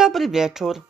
Dobry wieczór.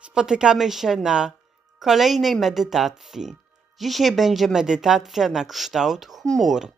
Spotykamy się na kolejnej medytacji. Dzisiaj będzie medytacja na kształt chmur.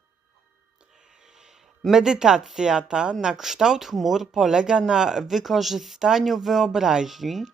Medytacja ta na kształt chmur polega na wykorzystaniu wyobraźni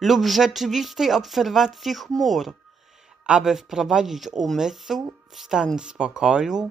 lub rzeczywistej obserwacji chmur, aby wprowadzić umysł w stan spokoju,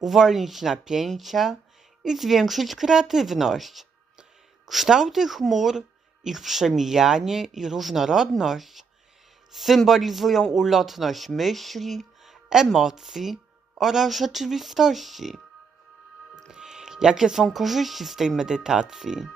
uwolnić napięcia i zwiększyć kreatywność. Kształty chmur, ich przemijanie i różnorodność symbolizują ulotność myśli, emocji oraz rzeczywistości. Jakie są korzyści z tej medytacji?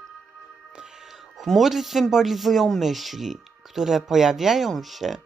Chmury symbolizują myśli, które pojawiają się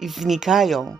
i znikają,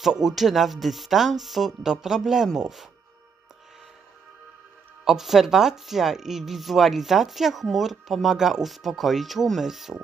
co uczy nas dystansu do problemów. Obserwacja i wizualizacja chmur pomaga uspokoić umysł.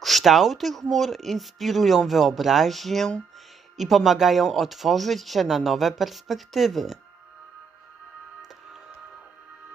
Kształty chmur inspirują wyobraźnię i pomagają otworzyć się na nowe perspektywy.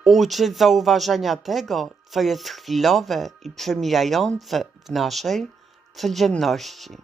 Uczy zauważenia tego, co jest chwilowe i przemijające w naszej codzienności.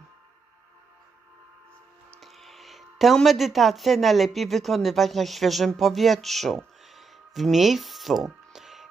Tę medytację najlepiej wykonywać na świeżym powietrzu, w miejscu,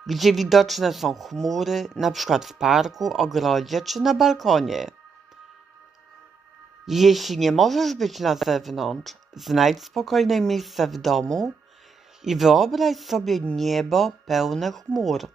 gdzie widoczne są chmury, na przykład w parku, ogrodzie czy na balkonie. Jeśli nie możesz być na zewnątrz, znajdź spokojne miejsce w domu i wyobraź sobie niebo pełne chmur.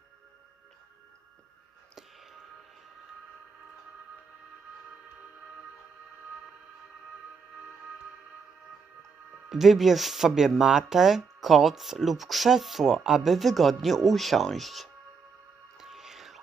Wybierz sobie matę, koc lub krzesło, aby wygodnie usiąść.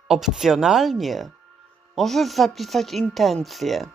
Opcjonalnie możesz zapisać intencje,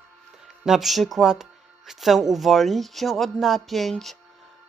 na przykład chcę uwolnić się od napięć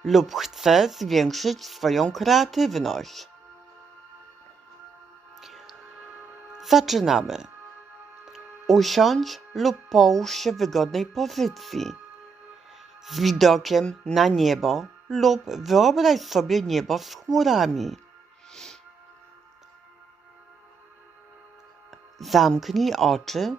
lub chcę zwiększyć swoją kreatywność. Zaczynamy. Usiądź lub połóż się w wygodnej pozycji z widokiem na niebo lub wyobraź sobie niebo z chmurami. Zamknij oczy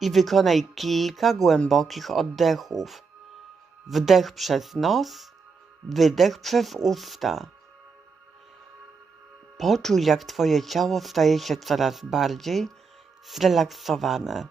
i wykonaj kilka głębokich oddechów. Wdech przez nos, wydech przez usta. Poczuj, jak Twoje ciało staje się coraz bardziej zrelaksowane.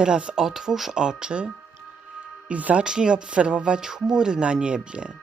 Teraz otwórz oczy i zacznij obserwować chmury na niebie.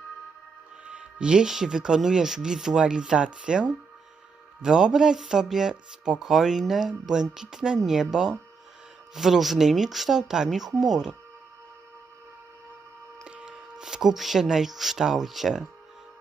Jeśli wykonujesz wizualizację, wyobraź sobie spokojne, błękitne niebo z różnymi kształtami chmur. Skup się na ich kształcie,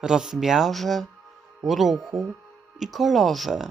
rozmiarze, ruchu i kolorze.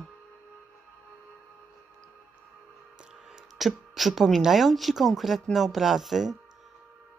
Przypominają ci konkretne obrazy?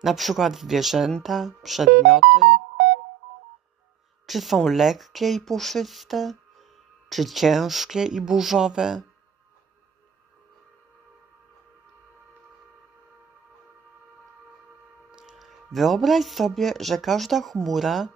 Na przykład zwierzęta, przedmioty? Czy są lekkie i puszyste? Czy ciężkie i burzowe? Wyobraź sobie, że każda chmura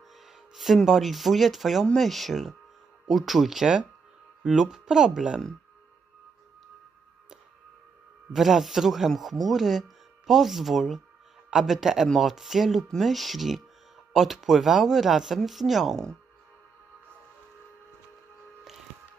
symbolizuje Twoją myśl, uczucie lub problem. Wraz z ruchem chmury pozwól, aby te emocje lub myśli odpływały razem z nią.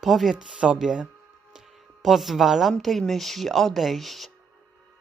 Powiedz sobie, pozwalam tej myśli odejść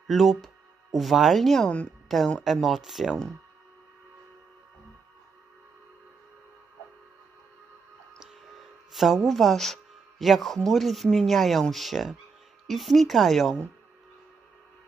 lub uwalniam tę emocję. Zauważ, jak chmury zmieniają się i znikają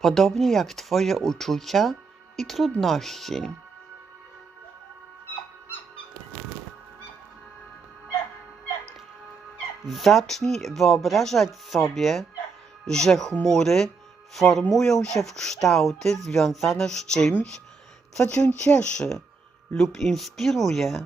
podobnie jak Twoje uczucia i trudności. Zacznij wyobrażać sobie, że chmury formują się w kształty związane z czymś, co Cię cieszy lub inspiruje.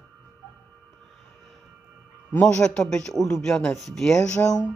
Może to być ulubione zwierzę,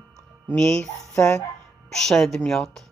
miejsce, przedmiot.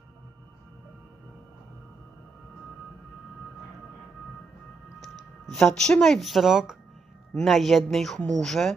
Zatrzymaj wzrok na jednej chmurze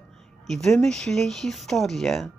i wymyśl jej historię.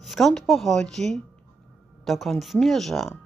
Skąd pochodzi, dokąd zmierza?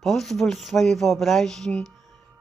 Pozwól swojej wyobraźni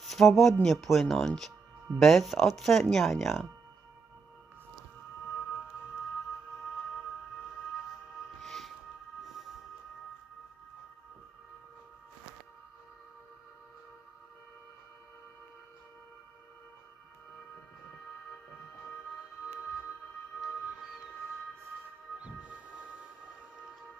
swobodnie płynąć, bez oceniania.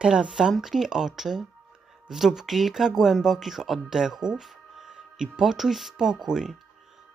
Teraz zamknij oczy, zrób kilka głębokich oddechów i poczuj spokój,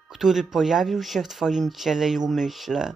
który pojawił się w Twoim ciele i umyśle.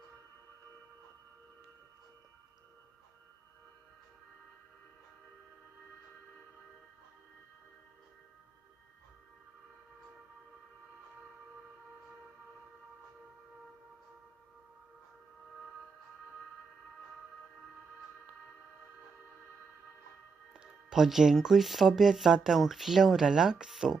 Podziękuj sobie za tę chwilę relaksu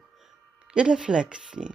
i refleksji.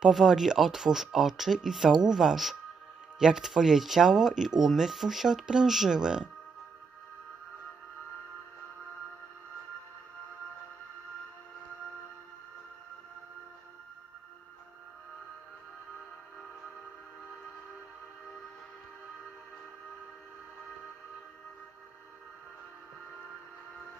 Powoli otwórz oczy i zauważ, jak Twoje ciało i umysł się odprężyły.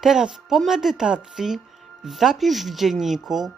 Teraz po medytacji zapisz w dzienniku,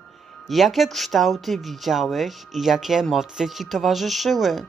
jakie kształty widziałeś i jakie emocje ci towarzyszyły.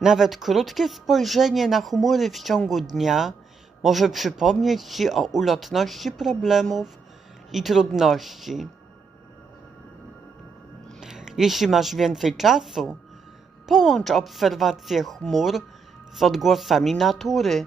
Nawet krótkie spojrzenie na chmury w ciągu dnia może przypomnieć ci o ulotności problemów i trudności. Jeśli masz więcej czasu, połącz obserwację chmur z odgłosami natury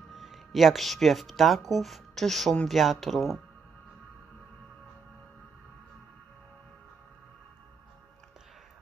jak śpiew ptaków czy szum wiatru.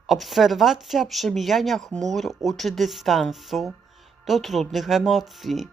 Obserwacja przemijania chmur uczy dystansu do trudnych emocji.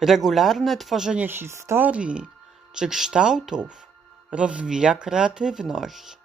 Regularne tworzenie historii czy kształtów rozwija kreatywność.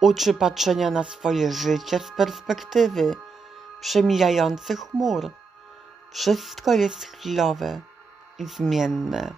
Uczy patrzenia na swoje życie z perspektywy przemijających chmur. Wszystko jest chwilowe i zmienne.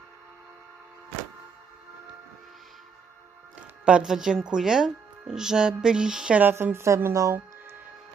Bardzo dziękuję, że byliście razem ze mną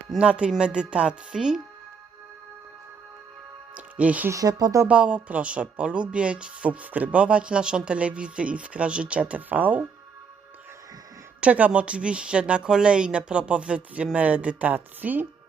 na tej medytacji. Jeśli się podobało, proszę polubić, subskrybować naszą telewizję Iskra Życia TV. Czekam oczywiście na kolejne propozycje medytacji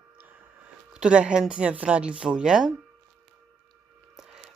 które chętnie zrealizuję.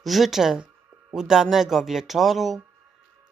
Życzę udanego wieczoru,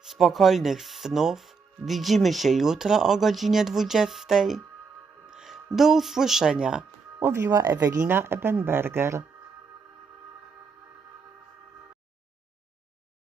spokojnych snów. Widzimy się jutro o godzinie 20. Do usłyszenia, mówiła Ewelina Ebenberger.